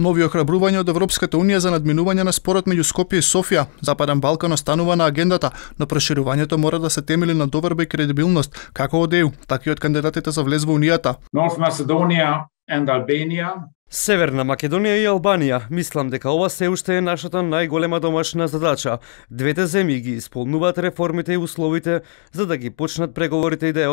Нови охрабрувања од Европската Унија за надминување на спорот меѓу Скопје и Софија, Западен Балкан останува на агендата, но проширувањето мора да се темели на доверба и кредибилност, како од ЕУ, така и од кандидатите за влез во Унијата. North Macedonia and Albania Северна Македонија и Албанија, мислам дека ова се уште е нашата најголема домашна задача. Двете земји ги исполнуваат реформите и условите за да ги почнат преговорите и да ја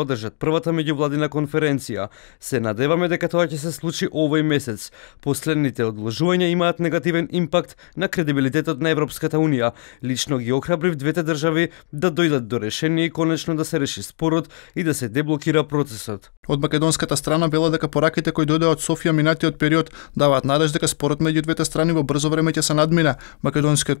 одржат првата меѓувладина конференција. Се надеваме дека тоа ќе се случи овој месец. Последните одложувања имаат негативен импакт на кредибилитетот на Европската Унија. Лично ги охрабрив двете држави да дојдат до решение и конечно да се реши спорот и да се деблокира процесот. Од македонската страна вела дека пораките кои дојдоа од Софија минатиот период даваат надеж дека спорот меѓу двете страни во брзо време ќе се надмине. Македонскиот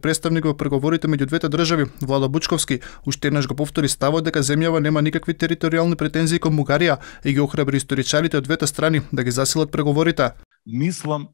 представник во преговорите меѓу двете држави, Владо Бучковски, уште еднаш го повтори ставот дека земјава нема никакви територијални претензии кон Бугарија и ги охрабри историчарите од двете страни да ги засилат преговорите. Мислам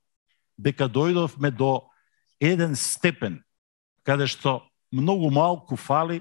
дека дојдовме до еден степен каде што многу малку фали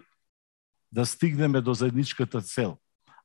да стигнеме до заедничката цел,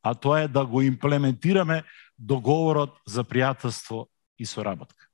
а тоа е да го имплементираме договорот за пријателство и соработка.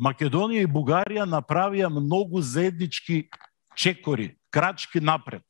Македонија и Бугарија направија многу заеднички чекори, крачки напред,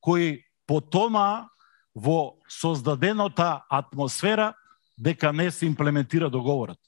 кои потома во создадената атмосфера дека не се имплементира договорот.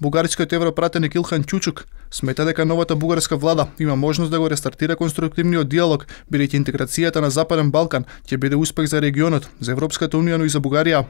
Бугарскиот европратеник Илхан Чучук смета дека новата бугарска влада има можност да го рестартира конструктивниот диалог, бидејќи интеграцијата на Западен Балкан ќе биде успех за регионот, за Европската унија, но и за Бугарија.